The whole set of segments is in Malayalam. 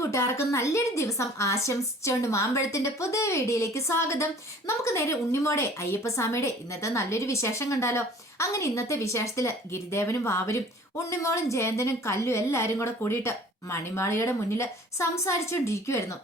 കൂട്ടുകാർക്കും നല്ലൊരു ദിവസം ആശംസിച്ചുകൊണ്ട് മാമ്പഴത്തിന്റെ പുതിയ വീഡിയോയിലേക്ക് സ്വാഗതം. നമുക്ക് നേരെ ഉണ്ണിമോടെ അയ്യപ്പസ്വാമിയുടെ ഇന്നത്തെ നല്ലൊരു വിശേഷം കണ്ടാലോ? അങ്ങനെ ഇന്നത്തെ വിശേഷത്തിൽ ഗിരിദേവനും വാവരും ഉണ്ണിമോളും ജയന്തനും കല്ലും എല്ലാരും കൂടെ കൂടിയിട്ട് മണിമാളിയുടെ മുന്നിൽ സംസാരിച്ചുകൊണ്ടിരിക്കുമായിരുന്നു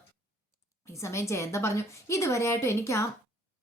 ഈ സമയം ജയന്ത പറഞ്ഞു ഇതുവരെയായിട്ടും എനിക്ക് ആ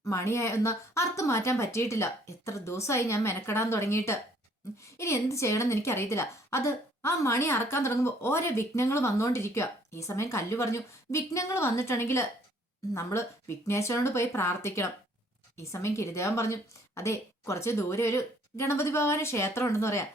മണിയൊന്ന് അർത്ഥം മാറ്റാൻ പറ്റിയിട്ടില്ല. എത്ര ദിവസമായി ഞാൻ മെനക്കെടാൻ തുടങ്ങിയിട്ട്. ഇനി എന്ത് ചെയ്യണമെന്ന് എനിക്കറിയത്തില്ല. അത് ആ മണി അറക്കാൻ തുടങ്ങുമ്പോൾ ഓരോ വിഘ്നങ്ങൾ വന്നുകൊണ്ടിരിക്കുക ഈ സമയം കല്ലു പറഞ്ഞു വിഘ്നങ്ങൾ വന്നിട്ടുണ്ടെങ്കിൽ നമ്മൾ വിഘ്നേശ്വരനോട് പോയി പ്രാർത്ഥിക്കണം. ഈ സമയം കിരുദേവൻ പറഞ്ഞു അതെ കുറച്ച് ദൂരെ ഒരു ഗണപതി ഭഗവാന് ക്ഷേത്രം ഉണ്ടെന്ന് പറയാം.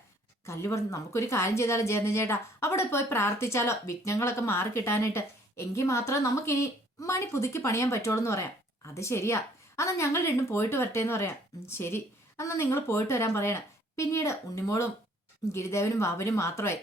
കല്ലു പറഞ്ഞു നമുക്കൊരു കാര്യം ചെയ്താലോ ജയന്തൻ ചേട്ടാ? അവിടെ പോയി പ്രാർത്ഥിച്ചാലോ? വിഘ്നങ്ങളൊക്കെ മാറി കിട്ടാനായിട്ട്. എങ്കിൽ മാത്രമേ നമുക്കിനി മണി പുതുക്കി പണിയാൻ പറ്റുള്ളൂ എന്ന് പറയാം. അത് ശരിയാ. എന്നാൽ ഞങ്ങൾ രണ്ടും പോയിട്ട് വരട്ടെ എന്ന് പറയാം. "ഉം, ശരി. എന്നാൽ നിങ്ങൾ പോയിട്ട് വരാൻ പറയണം. പിന്നീട് ഉണ്ണിമോളും ഗിരിദേവനും ബാബനും മാത്രമായി.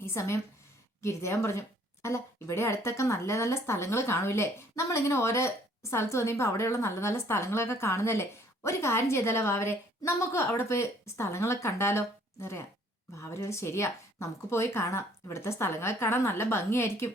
ഈ സമയം ഗിരിദേവൻ പറഞ്ഞു അല്ല ഇവിടെ അടുത്തൊക്കെ നല്ല നല്ല സ്ഥലങ്ങൾ കാണൂലേ നമ്മളിങ്ങനെ ഓരോ സ്ഥലത്ത് വന്നിപ്പോൾ അവിടെയുള്ള നല്ല നല്ല സ്ഥലങ്ങളൊക്കെ കാണുന്നല്ലേ? ഒരു കാര്യം ചെയ്താലോ ബാവരെ നമുക്ക് അവിടെ പോയി സ്ഥലങ്ങളൊക്കെ കണ്ടാലോ? ബാവര് ഒരു ശരിയാ. നമുക്ക് പോയി കാണാം. ഇവിടുത്തെ സ്ഥലങ്ങളൊക്കെ കാണാൻ നല്ല ഭംഗിയായിരിക്കും.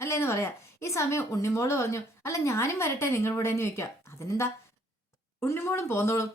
അല്ലേ എന്ന് പറയാ. ഈ സമയം ഉണ്ണിമോൾ പറഞ്ഞു അല്ല ഞാനും വരട്ടെ നിങ്ങളുടെ കൂടെ എന്ന് ചോദിക്കാം. അതിനെന്താ? ഉണ്ണിമോളും പോന്നോളും.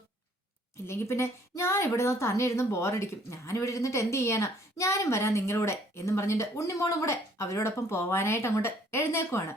ഇല്ലെങ്കിൽ പിന്നെ ഞാൻ ഇവിടെ നിന്ന് തന്നെ ഇരുന്ന് ബോറടിക്കും. ഞാൻ ഇവിടെ ഇരുന്നിട്ട് എന്ത് ചെയ്യാനാ? ഞാനും വരാം നിങ്ങളുടെ എന്ന് പറഞ്ഞിട്ട് ഉണ്ണിമോളും കൂടെ അവരോടൊപ്പം പോവാനായിട്ട് അങ്ങോട്ട് എഴുന്നേക്കുവാണ്.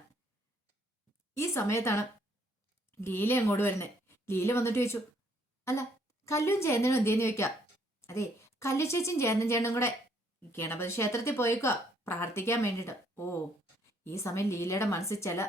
ഈ സമയത്താണ് ലീല അങ്ങോട്ട് വരുന്നത്. ലീല വന്നിട്ട് ചോദിച്ചു അല്ല കല്ലും ജയന്തനും എന്തേന്ന് ചോദിക്കാം? അതെ കല്ലു ചേച്ചിയും ജയന്തൻ ചേട്ടനും കൂടെ ഗണപതി ക്ഷേത്രത്തിൽ പോയിക്കുക പ്രാർത്ഥിക്കാൻ വേണ്ടിയിട്ട് ഓ ഈ സമയം ലീലയുടെ മനസ്സിൽ ചില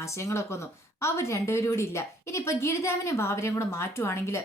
ആശയങ്ങളൊക്കെ വന്നു. അവർ രണ്ടുപേരും കൂടി ഇല്ല. ഇനിയിപ്പോ ഗിരിദേവനെയും ബാബരെയും കൂടെ മാറ്റുവാണെങ്കിൽ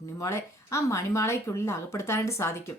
ഉണ്ണിമോളെ ആ മണിമാളയ്ക്കുള്ളിൽ അകപ്പെടുത്താനായിട്ട് സാധിക്കും.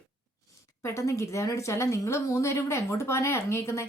പെട്ടെന്ന് ഗിരിദേവനോട് ചെല്ല നിങ്ങൾ മൂന്നുപേരും കൂടെ എങ്ങോട്ട് പോകാനായി ഇറങ്ങിയേക്കുന്നേ?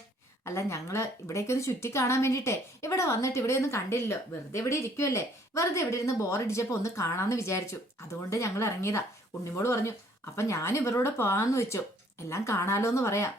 അല്ല ഞങ്ങൾ ഇവിടേക്ക് ഒന്ന് ചുറ്റി കാണാൻ വേണ്ടിട്ടേ ഇവിടെ വന്നിട്ട് ഇവിടെ ഒന്നും കണ്ടില്ലല്ലോ. വെറുതെ ഇവിടെ ഇരിക്കുമല്ലേ വെറുതെ ഇവിടെ ഇരുന്ന് ബോറടിച്ചപ്പോ ഒന്ന് കാണാന്ന് വിചാരിച്ചു. അതുകൊണ്ട് ഞങ്ങൾ ഇറങ്ങിയതാ. ഉണ്ണിമോൾ പറഞ്ഞു അപ്പൊ ഞാൻ ഇവരോട് പോകാന്ന് വെച്ചു. എല്ലാം കാണാലോ എന്ന് പറയാം.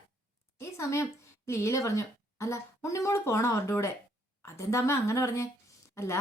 ഈ സമയം ലീല പറഞ്ഞു അല്ല ഉണ്ണിമോൾ പോണോ അവരുടെ കൂടെ? അതെന്താ അമ്മ അങ്ങനെ പറഞ്ഞേ? അല്ല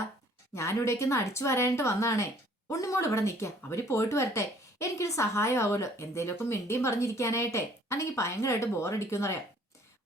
ഞാനിവിടേക്ക് ഒന്ന് അടിച്ചു വരാനായിട്ട് വന്നാണേ ഉണ്ണിമോൾ ഇവിടെ നിൽക്കുക. അവർ പോയിട്ട് വരട്ടെ. എനിക്കൊരു സഹായമാവുമല്ലോ. എന്തേലുമൊക്കെ മിണ്ടിയും പറഞ്ഞിരിക്കാനായിട്ടെ. അല്ലെങ്കിൽ ഭയങ്കരമായിട്ട് ബോറടിക്കുമെന്ന് അറിയാം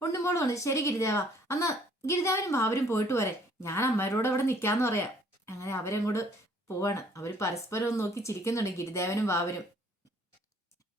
ഉണ്ണിമോൾ പറഞ്ഞു ശരി ഗിരിദേവ. അന്ന് ഗിരിദേവനും ഭാവരും പോയിട്ട് വരെ. ഞാൻ അമ്മയോട് അവിടെ നിൽക്കാന്ന് പറയാം. അങ്ങനെ അവരങ്ങോട്ട് പോവാണ്. അവർ പരസ്പരം ഒന്ന് നോക്കി ചിരിക്കുന്നുണ്ട് ഗിരിദേവനും ഭാവരും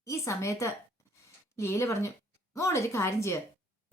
ഈ സമയത്ത് ലീല പറഞ്ഞു മോളൊരു കാര്യം ചെയ്യ.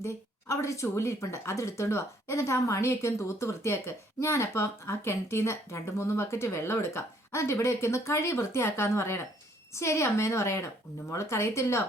ദേ അവിടെ ഒരു ചൂലിരിപ്പുണ്ട്. അതെടുത്തോണ്ട് വാ. എന്നിട്ട് ആ മണിയൊക്കെ ഒന്ന് തൂത്ത് വൃത്തിയാക്ക്. ഞാനപ്പം ആ കിണറ്റിന്ന് രണ്ട് മൂന്ന് ബക്കറ്റ് വെള്ളം എടുക്കാം. എന്നിട്ട് ഇവിടെയൊക്കെ ഒന്ന് കഴി വൃത്തിയാക്കാന്ന് പറയണം. ശരി അമ്മയെന്ന് പറയണം. ഉണ്ണുമോൾക്ക് അറിയത്തില്ലോ.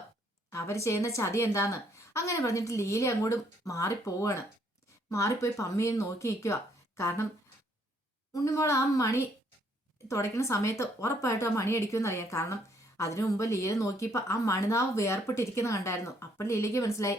അവർ ചെയ്യുന്ന ചതി എന്താന്ന്. അങ്ങനെ പറഞ്ഞിട്ട് ലീല അങ്ങോട്ട് മാറിപ്പോവാണ്. മാറിപ്പോയി പമ്മിയെ നോക്കി നിൽക്കുക കാരണം ഉണ്ണിമോൾ ആ മണി തുടയ്ക്കുന്ന സമയത്ത് ഉറപ്പായിട്ട് ആ മണി അടിക്കുമെന്ന് അറിയാം. കാരണം അതിനു മുമ്പ് ലീല നോക്കിയപ്പോൾ ആ മണിനാവ് വേർപ്പെട്ടിരിക്കുന്ന കണ്ടായിരുന്നു. അപ്പം ലീലയ്ക്ക് മനസ്സിലായി.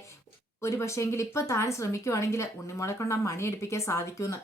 ഒരു പക്ഷേങ്കിൽ ഇപ്പൊ താൻ ശ്രമിക്കുവാണെങ്കിൽ ഉണ്ണിമോളെ കൊണ്ട് ആ മണി അടിപ്പിക്കാൻ സാധിക്കുമെന്ന്.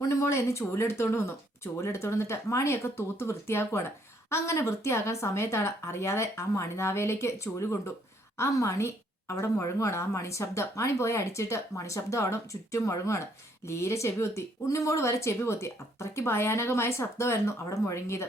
ഉണ്ണിമോളെ എന്ന് ചൂലെടുത്തോണ്ട് വന്നു. ചൂലെടുത്തോണ്ട് വന്നിട്ട് മണിയൊക്കെ തൂത്ത് വൃത്തിയാക്കുവാണ്. അങ്ങനെ വൃത്തിയാക്കാൻ സമയത്താണ് അറിയാതെ ആ മണിനാവയിലേക്ക് ചൂൽ കൊണ്ടു. ആ മണി അവിടെ മുഴങ്ങുവാണ് ആ മണിശബ്ദം. മണി പോയി അടിച്ചിട്ട് മണി ശബ്ദം അവിടെ ചുറ്റും മുഴങ്ങുവാണ്. ലീല ചെവി കൊത്തി. ഉണ്ണിമോൾ വരെ ചെവി പൊത്തി അത്രയ്ക്ക് ഭയാനകമായ ശബ്ദമായിരുന്നു അവിടെ മുഴങ്ങിയത്.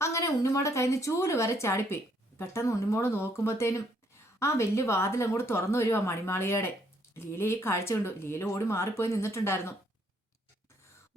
അങ്ങനെ ഉണ്ണിമോളുടെ കയ്യിൽ നിന്ന് ചൂൽ വരെ ചാടിപ്പോയി. പെട്ടെന്ന് ഉണ്ണിമോൾ നോക്കുമ്പോഴത്തേനും ആ വലിയ വാതിലും കൂടെ തുറന്നു വരുവാ മണിമാളികയുടെ. ലീല ഈ കാഴ്ച കണ്ടു. ലീല ഓടി മാറിപ്പോയി നിന്നിട്ടുണ്ടായിരുന്നു.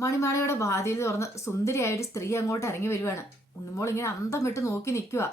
മണിമാളിയുടെ വാതിൽ തുറന്ന് സുന്ദരിയായ ഒരു സ്ത്രീ അങ്ങോട്ട് ഇറങ്ങി വരുവാണ്. ഉണ്ണുമോൾ ഇങ്ങനെ അന്തം വിട്ട് നോക്കി നിൽക്കുക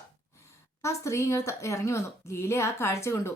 ആ സ്ത്രീ ഇങ്ങനെ ഇറങ്ങി വന്നു. ലീല ആ കാഴ്ച കൊണ്ടു.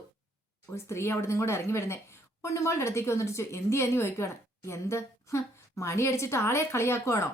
ഒരു സ്ത്രീ അവിടെ നിന്ന് കൂടെ ഇറങ്ങി വരുന്നേ. ഉണ്ണുമോളുടെ അടുത്തേക്ക് വന്നിട്ട് എന്ത് ചെയ്യാന്ന്? ചോദിക്കുവാണ്. എന്ത്? മണിയടിച്ചിട്ട് ആളെ കളിയാക്കുവാണോ?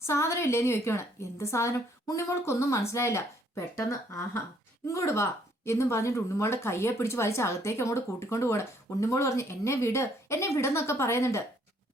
സാധനം ഇല്ലേന്ന് ചോദിക്കുവാണ്. എന്ത് സാധനം? ഉണ്ണിമോൾക്കൊന്നും മനസ്സിലായില്ല. പെട്ടെന്ന് ആഹാ ഇങ്ങോട്ട് വാ എന്നും പറഞ്ഞിട്ട് ഉണ്ണിമോളുടെ കയ്യെ പിടിച്ച് വലിച്ച് അകത്തേക്ക് അങ്ങോട്ട് കൂട്ടിക്കൊണ്ട് പോകണം ഉണ്ണിമോൾ പറഞ്ഞു എന്നെ വിട് എന്നെ വിടെന്നൊക്കെ പറയുന്നുണ്ട്.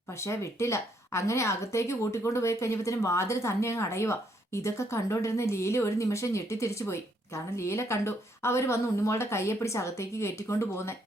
പക്ഷേ വിട്ടില്ല. അങ്ങനെ അകത്തേക്ക് കൂട്ടിക്കൊണ്ട് പോയി കഴിഞ്ഞപ്പോഴത്തേനും വാതിൽ തന്നെ അങ്ങ് അടയുക ഇതൊക്കെ കണ്ടുകൊണ്ടിരുന്ന ലീല ഒരു നിമിഷം ഞെട്ടി തിരിച്ചു പോയി. കാരണം ലീല കണ്ടു അവർ വന്ന് ഉണ്ണിമോളുടെ കയ്യെ പിടിച്ച് അകത്തേക്ക് കയറ്റിക്കൊണ്ട് പോകുന്നത്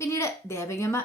പിന്നീട് ദേവകിയമ്മ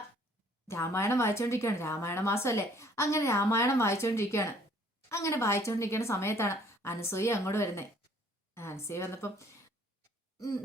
രാമായണം വായിച്ചുകൊണ്ടിരിക്കുകയാണ് രാമായണ മാസമല്ലേ? അങ്ങനെ രാമായണം വായിച്ചുകൊണ്ടിരിക്കുകയാണ് അങ്ങനെ വായിച്ചുകൊണ്ടിരിക്കുന്ന സമയത്താണ് അനസൂയ അങ്ങോട്ട് വരുന്നത് അനസൂയ വന്നപ്പം ഉം,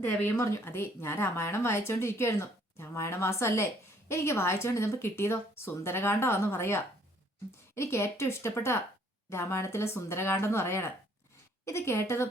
പറഞ്ഞു അതെ ഞാൻ രാമായണം വായിച്ചുകൊണ്ടിരിക്കുമായിരുന്നു രാമായണ മാസമല്ലേ? എനിക്ക് വായിച്ചുകൊണ്ട് വായിച്ചുകൊണ്ടിരുന്നപ്പോൾ കിട്ടിയതോ? സുന്ദരകാന്ഡമാന്ന് പറയാ. പറയുക എനിക്ക് ഏറ്റവും ഇഷ്ടപ്പെട്ട രാമായണത്തിലെ സുന്ദരകാന്ഡം എന്ന് പറയണം. ഇത് കേട്ടതും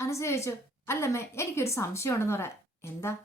അനസ് ചോദിച്ചു അല്ലമ്മേ എനിക്കൊരു സംശയം ഉണ്ടെന്ന് പറയാം. എന്താ?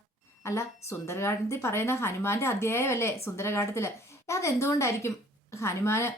അല്ല സുന്ദരകാണ്ഡത്തിൽ പറയുന്ന ഹനുമാന്റെ അധ്യായമല്ലേ സുന്ദരകാണ്ഡത്തിൽ അതെന്തുകൊണ്ടായിരിക്കും ഹനുമാന്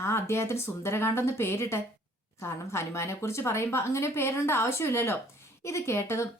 ആ അധ്യായത്തിന് സുന്ദരകാന്ഡം എന്ന് പേരിട്ടെ? കാരണം ഹനുമാനെ കുറിച്ച് പറയുമ്പോൾ അങ്ങനെ പേരിടേണ്ട ആവശ്യമില്ലല്ലോ. ഇത് കേട്ടതും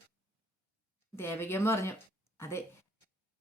ദേവികമ്മ പറഞ്ഞു അതെ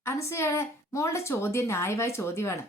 അനസൂയയുടെ മോളുടെ ചോദ്യം ന്യായമായ ചോദ്യമാണ്.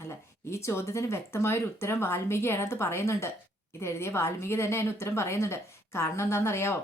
അല്ല ഈ ചോദ്യത്തിന് വ്യക്തമായൊരു ഉത്തരം വാൽമീകി അതിനകത്ത് പറയുന്നുണ്ട്. ഇത് എഴുതിയ വാൽമീകി തന്നെ അതിന് ഉത്തരം പറയുന്നുണ്ട്. കാരണം എന്താണെന്നറിയാവോ.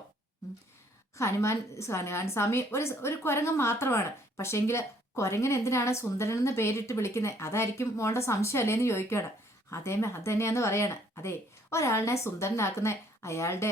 ഹനുമാൻ ഹനുമാൻ സ്വാമി ഒരു ഒരു കുരങ്ങൻ മാത്രമാണ്. പക്ഷേങ്കിൽ കുരങ്ങൻ എന്തിനാണ് സുന്ദരൻ എന്ന് പേരിട്ട് വിളിക്കുന്നത് അതായിരിക്കും മോളുടെ സംശയം അല്ലേന്ന് ചോദിക്കുകയാണ്. അതേ അത് തന്നെയാന്ന് പറയാണ്. അതെ ഒരാളിനെ സുന്ദരനാക്കുന്ന അയാളുടെ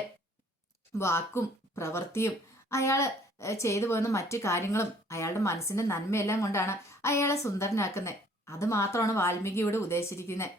വാക്കും പ്രവൃത്തിയും ഏഹ്, ചെയ്തു പോകുന്ന മറ്റു കാര്യങ്ങളും അയാളുടെ മനസ്സിന്റെ നന്മയെല്ലാം കൊണ്ടാണ് അയാളെ സുന്ദരനാക്കുന്നത് അത് മാത്രമാണ് വാൽമീകി ഇവിടെ ഉദ്ദേശിച്ചിരിക്കുന്നത്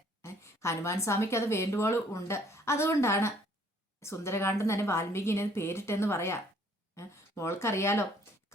ഹനുമാൻ സ്വാമിക്ക് അത് വേണ്ടുവോളും ഉണ്ട്. അതുകൊണ്ടാണ് സുന്ദരകാന്ഡം തന്നെ വാൽമീകി ഇനി പേരിട്ടെന്ന് പറയാം. മോൾക്കറിയാലോ.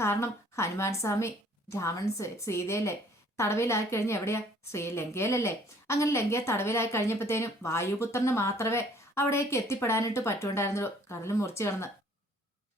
കാരണം ഹനുമാൻ സ്വാമി രാമൻ സീതയല്ലേ? തടവിലായി കഴിഞ്ഞ എവിടെയാ? ശ്രീലങ്കയിലല്ലേ? അങ്ങനെ ലങ്കയെ തടവിലായി കഴിഞ്ഞപ്പോഴത്തേനും വായുപുത്രന് മാത്രമേ അവിടേക്ക് എത്തിപ്പെടാനായിട്ട് പറ്റുണ്ടായിരുന്നുള്ളൂ. കടൽ മുറിച്ചു കിടന്ന്.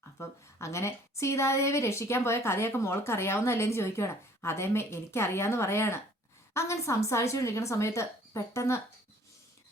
അപ്പം അങ്ങനെ സീതാദേവി രക്ഷിക്കാൻ പോയ കഥയൊക്കെ മോൾക്ക് അറിയാവുന്നതല്ലേന്ന് ചോദിക്കുകയാണ് അതേമേ എനിക്കറിയാന്ന് പറയാണ്. അങ്ങനെ സംസാരിച്ചുകൊണ്ടിരിക്കുന്ന സമയത്ത് പെട്ടെന്ന്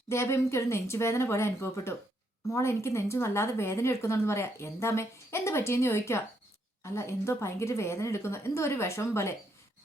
ദേവമ്മയ്ക്ക് ഒരു നെഞ്ചുവേദന പോലെ അനുഭവപ്പെട്ടു. മോൾ എനിക്ക് നെഞ്ചു വല്ലാതെ വേദന എടുക്കുന്നുണ്ടെന്ന് പറയാം. എന്താമേ എന്ത് പറ്റിയെന്ന് ചോദിക്കുക അല്ല എന്തോ ഭയങ്കര വേദന എടുക്കുന്നു. എന്തോ ഒരു വിഷമം പോലെ.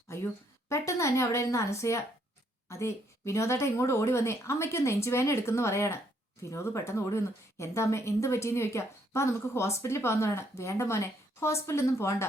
അയ്യോ പെട്ടെന്ന് തന്നെ അവിടെ ഇരുന്ന് അനസൂയ അതെ വിനോദേട്ട ഇങ്ങോട്ട് ഓടി വന്നേ. അമ്മയ്ക്ക് നെഞ്ചുവേദന എടുക്കുന്നു പറയാണ്. വിനോദ് പെട്ടെന്ന് ഓടി വന്നു. എന്താ അമ്മേ എന്ത് പറ്റിയെന്ന് ചോദിക്കാം. വാ നമുക്ക് ഹോസ്പിറ്റലിൽ പോകാന്ന് പറയണം. വേണ്ട മോനെ ഹോസ്പിറ്റലൊന്നും പോകണ്ട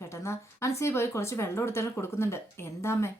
പെട്ടെന്ന് അൻസിയെ പോയി കുറച്ച് വെള്ളം എടുത്തിട്ട് കൊടുക്കുന്നുണ്ട്. എന്താ അമ്മേ?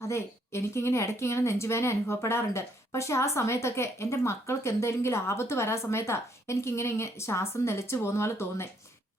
അതെ എനിക്കിങ്ങനെ ഇടയ്ക്ക് ഇങ്ങനെ നെഞ്ചുവേന അനുഭവപ്പെടാറുണ്ട്. പക്ഷെ ആ സമയത്തൊക്കെ എന്റെ മക്കൾക്ക് എന്തെങ്കിലും ആപത്ത് വരാൻ സമയത്താ എനിക്കിങ്ങനെ ഇങ്ങനെ ശ്വാസം നിലച്ചു പോകുന്ന പോലെ തോന്നേ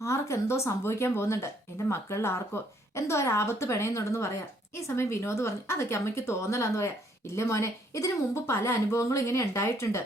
ആർക്ക് എന്തോ സംഭവിക്കാൻ പോകുന്നുണ്ട്. എന്റെ മക്കളിൽ ആർക്കോ എന്തോ ഒരു ആപത്ത് പിണയുന്നുണ്ടെന്ന് പറയാം. ഈ സമയം വിനോദ് പറഞ്ഞു അതൊക്കെ അമ്മയ്ക്ക് തോന്നലാന്ന് പറയാം. ഇല്ല മോനെ ഇതിനു മുമ്പ് പല അനുഭവങ്ങളും ഇങ്ങനെ ഉണ്ടായിട്ടുണ്ട്.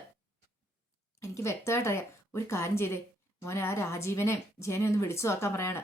എനിക്ക് വ്യക്തമായിട്ടറിയാം. ഒരു കാര്യം ചെയ്തേ. മോനെ ആ രാജീവനെ ജയനെ ഒന്ന് വിളിച്ചു നോക്കാൻ പറയാണ്.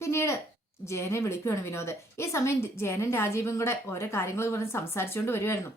പിന്നീട് ജയനെ വിളിക്കുകയാണ് വിനോദ്. ഈ സമയം ജയനും രാജീവും കൂടെ ഓരോ കാര്യങ്ങൾ പറഞ്ഞ് സംസാരിച്ചുകൊണ്ട് വരുമായിരുന്നു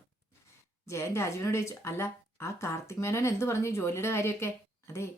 ജയൻ രാജീവിനോട് ചോദിച്ചു അല്ല ആ കാർത്തിക് മേനോൻ എന്ത് പറഞ്ഞു? ജോലിയുടെ കാര്യമൊക്കെ? അതെ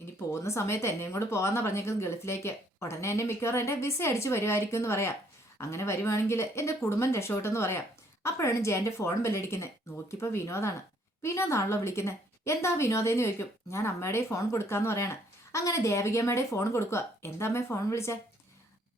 ഇനി പോകുന്ന സമയത്ത് എന്നെയും കൂടെ പോകാന്നാ പറഞ്ഞേക്കുന്നത് ഗൾഫിലേക്ക്. ഉടനെ എന്നെ മിക്കവാറും എന്റെ വിസ അടിച്ച് വരുമായിരിക്കും എന്ന് പറയാം. അങ്ങനെ വരുവാണെങ്കിൽ എന്റെ കുടുംബം രക്ഷപ്പെട്ടെന്ന് പറയാം. അപ്പോഴാണ് ജയന്റെ ഫോൺ ബെല്ലടിക്കുന്നത് നോക്കിയപ്പോ വിനോദാണ്. വിനോദാണല്ലോ വിളിക്കുന്നത് എന്താ വിനോദേന്ന് ചോദിക്കും. ഞാൻ അമ്മയുടെ ഫോൺ കൊടുക്കാന്ന് പറയാണ്. അങ്ങനെ ദേവികമ്മയുടെ ഫോൺ കൊടുക്കുക എന്താ അമ്മേ ഫോൺ വിളിച്ചേ?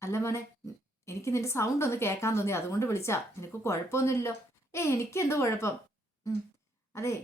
അല്ല മോനെ എനിക്ക് നിന്റെ സൗണ്ട് ഒന്ന് കേൾക്കാൻ തോന്നി. അതുകൊണ്ട് വിളിച്ചാ. നിനക്ക് കുഴപ്പമൊന്നുമില്ലല്ലോ. ഏ എനിക്ക് എന്ത് കുഴപ്പം അതെ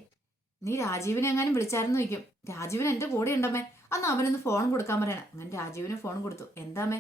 നീ രാജീവിനെ എങ്ങാനും വിളിച്ചായിരുന്നു? നോക്കും രാജീവൻ എന്റെ കൂടെ ഉണ്ടമ്മേ. അന്ന് അവനൊന്ന് ഫോൺ കൊടുക്കാൻ പറയണം. അങ്ങനെ രാജീവിന് ഫോൺ കൊടുത്തു. എന്താമേ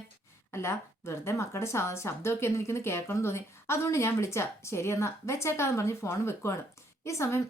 അല്ല വെറുതെ മക്കളുടെ ശബ്ദമൊക്കെ ഒന്ന് എനിക്കൊന്ന് കേൾക്കണം തോന്നി. അതുകൊണ്ട് ഞാൻ വിളിച്ച. ശരി എന്നാ വെച്ചേക്കാന്ന് പറഞ്ഞ് ഫോൺ വെക്കുവാണ്. ഈ സമയം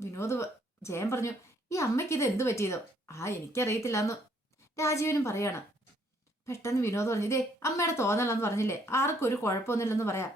വിനോദ് ജയൻ പറഞ്ഞു ഈ അമ്മയ്ക്ക് ഇത് എന്ത് പറ്റിയതോ? ആ എനിക്കറിയത്തില്ല എന്ന് രാജീവനും പറയാണ് പെട്ടെന്ന് വിനോദ് പറഞ്ഞു ഇതേ അമ്മയുടെ തോന്നലെന്ന് പറഞ്ഞില്ലേ? ആർക്കും ഒരു കുഴപ്പമൊന്നുമില്ലെന്ന് പറയാം.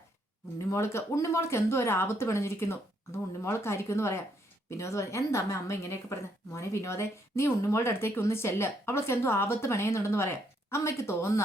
ഉണ്ണിമോൾക്ക് ഉണ്ണിമോൾക്ക് എന്തോ ഒരു ആപത്ത് പിണഞ്ഞിരിക്കുന്നു. അത് ഉണ്ണിമോൾക്കായിരിക്കും എന്ന് പറയാം. വിനോദ് പറഞ്ഞു എന്താ അമ്മ അമ്മ ഇങ്ങനെയൊക്കെ പറഞ്ഞത് മോനെ വിനോദെ നീ ഉണ്ണിമോളുടെ അടുത്തേക്ക് ഒന്ന് ചെല്ല്. അവൾക്ക് എന്തോ ആപത്ത് പിണയുന്നുണ്ടെന്ന് പറയാം. അമ്മയ്ക്ക് തോന്നുന്ന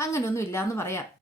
അങ്ങനെയൊന്നും ഇല്ലാന്ന് പറയാം.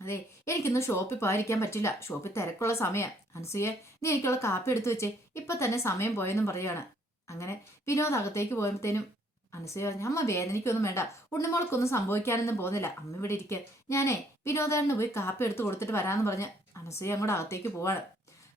അതെ എനിക്കിന്ന് ഷോപ്പിൽ പോയിരിക്കാൻ പറ്റില്ല. ഷോപ്പിൽ തിരക്കുള്ള സമയം. അനസൂയെ നീ എനിക്കുള്ള കാപ്പി എടുത്തു വെച്ചേ. ഇപ്പൊ തന്നെ സമയം പോയെന്നും പറയാണ് അങ്ങനെ വിനോദ് അകത്തേക്ക് പോയപ്പോഴത്തേനും അനസൂയ പറഞ്ഞു അമ്മ വേദനയ്ക്കൊന്നും വേണ്ട. ഉണ്ണിമോൾക്കൊന്നും സംഭവിക്കാനൊന്നും പോകുന്നില്ല. അമ്മ ഇവിടെ ഇരിക്കുക ഞാനേ വിനോദാണ് പോയി കാപ്പി എടുത്ത് കൊടുത്തിട്ട് വരാന്ന് പറഞ്ഞ് അനസൂയ അങ്ങോട്ട് അകത്തേക്ക് പോവാണ്.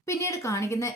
പിന്നീട് കാണിക്കുന്ന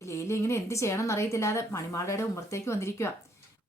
ലേലി ഇങ്ങനെ എന്ത് ചെയ്യണം എന്നറിയത്തില്ലാതെ മണിമാടയുടെ ഉമ്മറത്തേക്ക് വന്നിരിക്കുക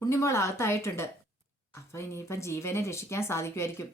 ഉണ്ണിമോൾ അകത്തായിട്ടുണ്ട്. അപ്പൊ ഇനിയിപ്പം ജീവനെ രക്ഷിക്കാൻ സാധിക്കുമായിരിക്കും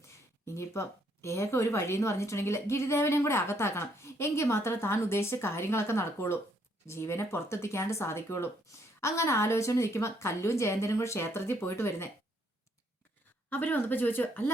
ഇനിയിപ്പം ഏക ഒരു വഴി എന്ന് പറഞ്ഞിട്ടുണ്ടെങ്കിൽ ഗിരിദേവനെയും കൂടെ അകത്താക്കണം. എങ്കിൽ മാത്രം താൻ ഉദ്ദേശിച്ച കാര്യങ്ങളൊക്കെ നടക്കുള്ളൂ. ജീവനെ പുറത്തെത്തിക്കാണ്ട് സാധിക്കുള്ളൂ. അങ്ങനെ ആലോചിച്ചുകൊണ്ട് നിൽക്കുമ്പോൾ കല്ലും ജയന്തനും കൂടെ ക്ഷേത്രത്തിൽ പോയിട്ട് വരുന്നേ. അവർ വന്നപ്പോ ചോദിച്ചു അല്ല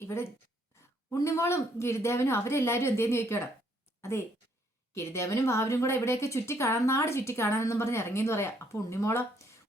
ഇവിടെ ഉണ്ണിമോളും ഗിരിദേവനും അവരെല്ലാരും എന്തേന്ന് ചോദിക്കണം അതെ ഗിരിദേവനും ഭാവനും കൂടെ ഇവിടെയൊക്കെ ചുറ്റി കാണാൻ നാട് ചുറ്റി കാണാനെന്നും പറഞ്ഞ് ഇറങ്ങിയെന്ന് പറയാം. അപ്പൊ ഉണ്ണിമോളോ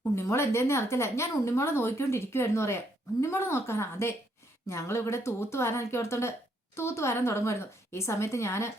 ഉണ്ണിമോൾ എന്തേന്ന് അറിയത്തില്ല. ഞാൻ ഉണ്ണിമോളെ നോക്കിക്കൊണ്ടിരിക്കുവായിരുന്നു പറയാം. ഉണ്ണിമോളെ നോക്കാനാ? അതെ ഞങ്ങൾ ഇവിടെ തൂത്ത് വാരാൻ എനിക്ക് ഓർത്തോണ്ട് തൂത്ത് വാരാൻ തുടങ്ങുമായിരുന്നു. ഈ സമയത്ത് ഞാൻ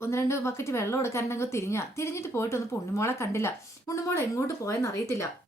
ഒന്ന് രണ്ട് ബക്കറ്റ് വെള്ളം എടുക്കാനുണ്ടെങ്കിൽ തിരിഞ്ഞ. തിരിഞ്ഞിട്ട് പോയിട്ട് വന്നപ്പോൾ ഉണ്ണിമോളെ കണ്ടില്ല. ഉണ്ണിമോൾ എങ്ങോട്ട് പോയെന്ന് അറിയത്തില്ല.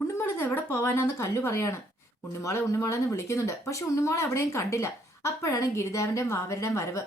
ഉണ്ണിമോൾ ഇത് എവിടെ പോവാനാന്ന് കല്ല് പറയാണ്. ഉണ്ണിമോളെ എന്ന് വിളിക്കുന്നുണ്ട്. പക്ഷെ ഉണ്ണിമോളെ എവിടെയും കണ്ടില്ല. അപ്പോഴാണ് ഗിരിദേവന്റെ മാവരുടെയും വരവ്.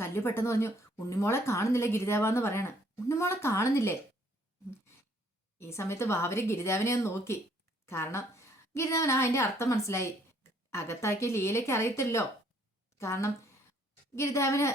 കല്ല് പെട്ടെന്ന് പറഞ്ഞു ഉണ്ണിമോളെ കാണുന്നില്ല ഗിരിദേവ എന്ന് പറയാണ്. ഉണ്ണിമോളെ കാണുന്നില്ലേ? ഈ സമയത്ത് വാവര് ഗിരിദേവനെ ഒന്ന് നോക്കി. കാരണം ഗിരിദേവൻ ആ അതിന്റെ അർത്ഥം മനസ്സിലായി. അകത്താക്കിയ ലീലയ്ക്ക് അറിയത്തില്ലോ കാരണം ഗിരിദേവന്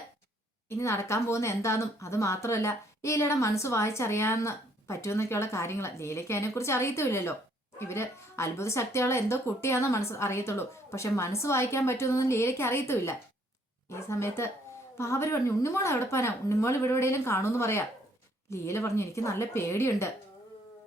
ഇനി നടക്കാൻ പോകുന്ന എന്താന്നും അത് മാത്രമല്ല ലീലയുടെ മനസ്സ് വായിച്ചറിയാമെന്ന് പറ്റുമെന്നൊക്കെയുള്ള കാര്യങ്ങൾ ലീലയ്ക്ക് അതിനെക്കുറിച്ച് അറിയത്തുമില്ലല്ലോ. ഇവർ അത്ഭുത ശക്തിയുള്ള എന്തോ കുട്ടിയാണെന്ന് മനസ്സ് അറിയത്തുള്ളൂ. പക്ഷെ മനസ്സ് വായിക്കാൻ പറ്റുമെന്നൊന്നും ലീലയ്ക്ക് അറിയത്തുമില്ല. ഈ സമയത്ത് പാവര് പറഞ്ഞു ഉണ്ണിമോൾ എവിടെ പോനാ? ഉണ്ണിമോൾ ഇവിടെ എവിടെയെങ്കിലും കാണുമെന്ന് പറയാം. ലീല പറഞ്ഞു എനിക്ക് നല്ല പേടിയുണ്ട്.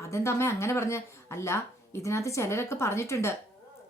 അതെന്തമ്മ അങ്ങനെ പറഞ്ഞ്? അല്ല ഇതിനകത്ത് ചിലരൊക്കെ പറഞ്ഞിട്ടുണ്ട്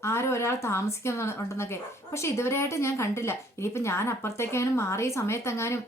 ആരോ ഒരാൾ താമസിക്കുന്ന ഉണ്ടെന്നൊക്കെ. പക്ഷെ ഇതുവരെയായിട്ട് ഞാൻ കണ്ടില്ല. ഇനിയിപ്പോ ഞാൻ അപ്പുറത്തേക്കെങ്ങാനും മാറിയ സമയത്തെങ്ങാനും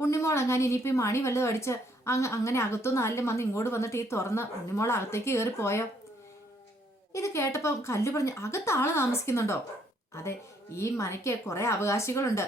ഉണ്ണിമോൾ എങ്ങാനും ഇനിയിപ്പോ ഈ മണി വല്ലതും അടിച്ച് അങ്ങ് അങ്ങനെ അകത്തുനിന്ന് ആരിലും വന്ന് ഇങ്ങോട്ട് വന്നിട്ട് ഈ തുറന്ന് ഉണ്ണിമോൾ അകത്തേക്ക് കയറി പോയോ? ഇത് കേട്ടപ്പോ കല്ലു പറഞ്ഞ് അകത്ത് ആൾ താമസിക്കുന്നുണ്ടോ? അതെ ഈ മനയ്ക്ക് കുറെ അവകാശികളുണ്ട്.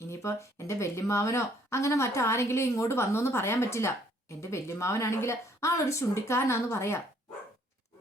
ഇനിയിപ്പോ എന്റെ വല്യമ്മാവനോ അങ്ങനെ മറ്റാരെങ്കിലും ഇങ്ങോട്ട് വന്നോന്ന് പറയാൻ പറ്റില്ല. എന്റെ വല്യമ്മാവനാണെങ്കിൽ ആളൊരു ചുണ്ടിക്കാരനാന്ന് പറയാം.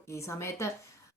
ഈ സമയത്ത്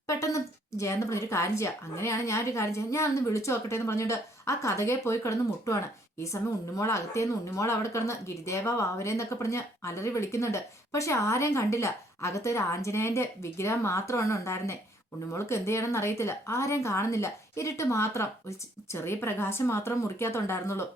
പെട്ടെന്ന് ജയന്ത് പറഞ്ഞൊരു കാര്യം ചെയ്യാം. അങ്ങനെയാണ് ഞാൻ ഒരു കാര്യം ചെയ്യാം. ഞാൻ ഒന്ന് വിളിച്ചു നോക്കട്ടെ എന്ന് പറഞ്ഞിട്ട് ആ കഥകെ പോയി കിടന്ന് മുട്ടുവാണ്. ഈ സമയം ഉണ്ണിമോൾ അകത്തേന്ന് ഉണ്ണിമോൾ അവിടെ കിടന്ന് ഗിരിദേവ വാവരെ എന്നൊക്കെ പറഞ്ഞ് അലറി വിളിക്കുന്നുണ്ട്. പക്ഷെ ആരെയും കണ്ടില്ല. അകത്തൊരു ആഞ്ജനേയന്റെ വിഗ്രഹം മാത്രമാണ് ഉണ്ടായിരുന്നത് ഉണ്ണിമോൾക്ക് എന്ത് ചെയ്യണമെന്ന് അറിയത്തില്ല. ആരെയും കാണുന്നില്ല. ഇരുട്ട് മാത്രം. ഒരു ചെറിയ പ്രകാശം മാത്രം മുറിക്കാത്തുണ്ടായിരുന്നുള്ളൂ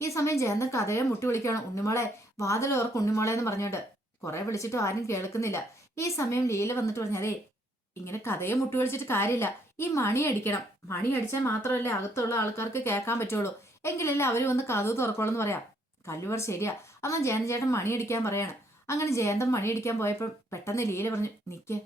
ഈ സമയം ജയന്തൻ കഥയെ മുട്ടി വിളിക്കുകയാണ്. ഉണ്ണിമോളെ വാതിൽ ഓർക്ക് ഉണ്ണിമോളെ എന്ന് പറഞ്ഞോണ്ട് കുറെ വിളിച്ചിട്ടും ആരും കേൾക്കുന്നില്ല. ഈ സമയം ലീല വന്നിട്ട് പറഞ്ഞാലേ ഇങ്ങനെ കഥയെ മുട്ടി വിളിച്ചിട്ട് കാര്യമില്ല. ഈ മണി അടിക്കണം. മണി അടിച്ചാൽ മാത്രമല്ലേ അകത്തുള്ള ആൾക്കാർക്ക് കേൾക്കാൻ പറ്റുള്ളൂ. എങ്കിലല്ലേ അവർ വന്ന് കഥ തുറക്കോളെന്ന് പറയാം. കല്ലുവർ ശരിയാ. അന്ന് ജയന്തൻ മണി അടിക്കാൻ പറയാണ്. അങ്ങനെ ജയന്തൻ മണി അടിക്കാൻ പോയപ്പോൾ പെട്ടെന്ന് ലീല പറഞ്ഞു നിക്ക്.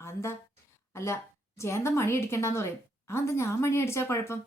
അതെന്താ? അല്ല ജയന്തൻ മണി അടിക്കണ്ടെന്ന് പറയും. അതെന്താ ഞാൻ മണി അടിച്ചാൽ കുഴപ്പം?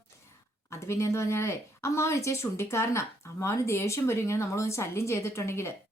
അത് പിന്നെ എന്താ പറഞ്ഞാലേ അമ്മാവൻ അടിച്ച ചുണ്ടിക്കാരനാ. അമ്മാവന് ദേഷ്യം വരും ഇങ്ങനെ നമ്മളൊന്ന് ശല്യം ചെയ്തിട്ടുണ്ടെങ്കിൽ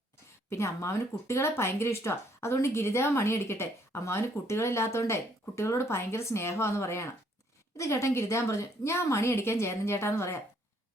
പിന്നെ അമ്മാവിന് കുട്ടികളെ ഭയങ്കര ഇഷ്ടമാണ് അതുകൊണ്ട് ഗിരിദേവൻ മണി അടിക്കട്ടെ അമ്മാവന് കുട്ടികളില്ലാത്തതുകൊണ്ടേ കുട്ടികളോട് ഭയങ്കര സ്നേഹമാണെന്ന് പറയണം. ഇത് കേട്ടൻ ഗിരിദേവൻ പറഞ്ഞു ഞാൻ മണി അടിക്കാൻ ചേട്ടാന്ന് പറയാം.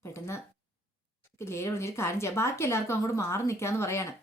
പെട്ടെന്ന് ലീല പറഞ്ഞൊരു കാര്യം ചെയ്യാം. ബാക്കി എല്ലാവർക്കും അങ്ങോട്ട് മാറി നിൽക്കാന്ന് പറയാണ്.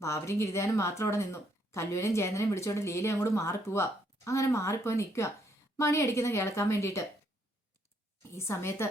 ബാബരിയും ഗിരിദേവനും മാത്രം അവിടെ നിന്നു. കല്ലുവിനെയും ജയന്തനെയും വിളിച്ചോണ്ട് ലീല അങ്ങോട്ട് മാറിപ്പോവാ അങ്ങനെ മാറിപ്പോയി നിൽക്കുക മണി അടിക്കുന്ന കേൾക്കാൻ വേണ്ടിയിട്ട്. ഈ സമയത്ത്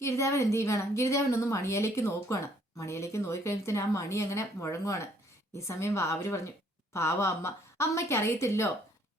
ഗിരിദേവൻ എന്ത് ചെയ്യുകയാണ് ഗിരിദേവൻ ഒന്ന് മണിയിലേക്ക് നോക്കുവാണ്. മണിയിലേക്ക് നോക്കിക്കഴിഞ്ഞത്തിന് ആ മണി അങ്ങനെ മുഴങ്ങുവാണ്. ഈ സമയം വാവര് പറഞ്ഞു പാവ അമ്മ അമ്മയ്ക്ക് അറിയത്തില്ലോ.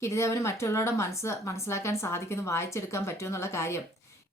ഗിരിദേവന് മറ്റുള്ളവരുടെ മനസ്സ് മനസ്സിലാക്കാൻ സാധിക്കുന്നു വായിച്ചെടുക്കാൻ പറ്റുമെന്നുള്ള കാര്യം.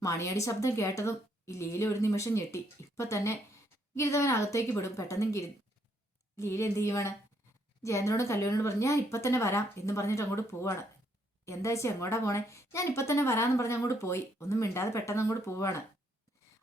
മണിയടി ശബ്ദം കേട്ടതും ഈ ലീല ഒരു നിമിഷം ഞെട്ടി. ഇപ്പൊ തന്നെ ഗിരിദേവൻ അകത്തേക്ക് വിടും. പെട്ടെന്ന് ഗിരി ലീല എന്ത് ചെയ്യുവാണ്? ജയന്ദ്രനോട് കല്യാണോട് പറഞ്ഞു ഞാൻ ഇപ്പൊ തന്നെ വരാം എന്ന് പറഞ്ഞിട്ട് അങ്ങോട്ട് പോവാണ്. എന്താ വെച്ചാൽ എങ്ങോട്ടാ പോണേ? ഞാൻ ഇപ്പൊ തന്നെ വരാമെന്ന് പറഞ്ഞ് അങ്ങോട്ട് പോയി. ഒന്നും മിണ്ടാതെ പെട്ടെന്ന് അങ്ങോട്ട് പോവാണ്.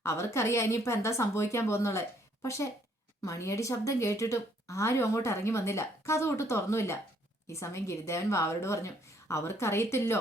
അവർക്കറിയാം ഇനിയിപ്പോ എന്താ സംഭവിക്കാൻ പോകുന്നുള്ളത് പക്ഷെ മണിയടി ശബ്ദം കേട്ടിട്ടും ആരും അങ്ങോട്ട് ഇറങ്ങി വന്നില്ല. കഥ തൊട്ട് തുറന്നുമില്ല. ഈ സമയം ഗിരിദേവൻ വാവരോട് പറഞ്ഞു അവർക്കറിയത്തില്ലോ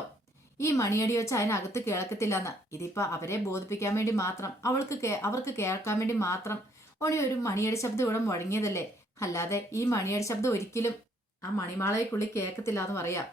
ഈ മണിയടി വെച്ച് അതിനകത്ത് കേൾക്കത്തില്ലെന്ന്. ഇതിപ്പോ അവരെ ബോധിപ്പിക്കാൻ വേണ്ടി മാത്രം അവൾക്ക് അവർക്ക് കേൾക്കാൻ വേണ്ടി മാത്രം ഓണി ഒരു മണിയടി ശബ്ദം ഇവിടെ മുഴങ്ങിയതല്ലേ? അല്ലാതെ ഈ മണിയടി ശബ്ദം ഒരിക്കലും ആ മണിമാളയ്ക്കുള്ളിൽ കേൾക്കത്തില്ല എന്ന് പറയാം.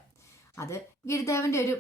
അത് ഗിരിദേവന്റെ ഒരു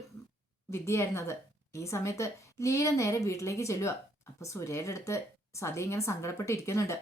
വിദ്യയായിരുന്നത്. ഈ സമയത്ത് ലീല നേരെ വീട്ടിലേക്ക് ചെല്ലുക അപ്പൊ സുരയുടെ അടുത്ത് സതി ഇങ്ങനെ സങ്കടപ്പെട്ടിരിക്കുന്നുണ്ട്.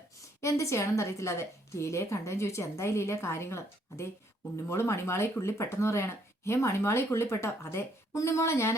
എന്ത് ചെയ്യണമെന്ന് അറിയത്തില്ല അതെ ലീലയെ കണ്ടെന്ന് ചോദിച്ചു എന്തായി ലീല കാര്യങ്ങൾ അതെ ഉണ്ണിമോൾ മണിമാളയ്ക്കുള്ളിൽ പെട്ടെന്ന് പറയാണ് ഹേ മണിമാളയ്ക്കുള്ളിൽ പെട്ട അതെ ഉണ്ണിമോളെ ഞാൻ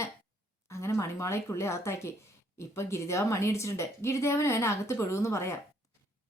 അങ്ങനെ മണിമാളയ്ക്കുള്ളിൽ അകത്താക്കി ഇപ്പൊ ഗിരിദേവൻ മണി അടിച്ചിട്ടുണ്ട് ഗിരിദേവനും അവനെ അകത്ത് പെടുമെന്ന് പറയാം.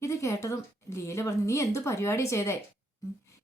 ഇത് കേട്ടതും ലീല പറഞ്ഞു നീ എന്ത് പരിപാടി ചെയ്തേ?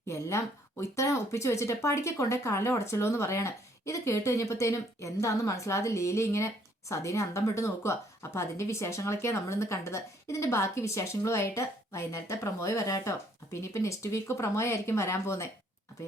എല്ലാം ഇത്ര ഒപ്പിച്ചു വെച്ചിട്ട് പഠിക്കെ കൊണ്ടേ ഉടച്ചല്ലോ എന്ന് പറയാണ്. ഇത് കേട്ട് കഴിഞ്ഞപ്പോഴത്തേനും എന്താന്ന് മനസ്സിലാതെ ലീല ഇങ്ങനെ സതീനെ അന്തം വിട്ട് നോക്കുക. അപ്പൊ അതിന്റെ വിശേഷങ്ങളൊക്കെയാണ് നമ്മളിന്ന് കണ്ടത്. ഇതിന്റെ ബാക്കി വിശേഷങ്ങളുമായിട്ട് വൈകുന്നേരത്തെ പ്രമോയ് വരാട്ടോ അപ്പൊ ഇനിയിപ്പോ നെക്സ്റ്റ് വീക്ക് പ്രമോയ ആയിരിക്കും വരാൻ പോകുന്നത് അപ്പൊ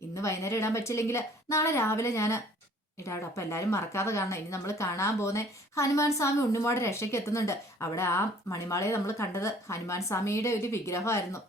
ഇന്ന് വൈകുന്നേരം ഇടാൻ പറ്റില്ലെങ്കിൽ നാളെ രാവിലെ ഞാൻ ഇടാട്ടോ അപ്പൊ എല്ലാവരും മറക്കാതെ കാണണം. ഇനി നമ്മൾ കാണാൻ പോകുന്ന ഹനുമാൻ സ്വാമി ഉണ്ണിമോടെ രക്ഷയ്ക്ക് എത്തുന്നുണ്ട്. അവിടെ ആ മണിമാളയെ നമ്മൾ കണ്ടത് ഹനുമാൻ സ്വാമിയുടെ ഒരു വിഗ്രഹമായിരുന്നു.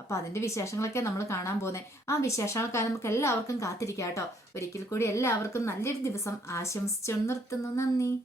അപ്പൊ അതിന്റെ വിശേഷങ്ങളൊക്കെ നമ്മൾ കാണാൻ പോകുന്നത് ആ വിശേഷങ്ങൾക്കായി നമുക്ക് എല്ലാവർക്കും കാത്തിരിക്കാം കേട്ടോ ഒരിക്കൽ കൂടി എല്ലാവർക്കും നല്ലൊരു ദിവസം ആശംസിച്ചു നിർത്തുന്നു. നന്ദി.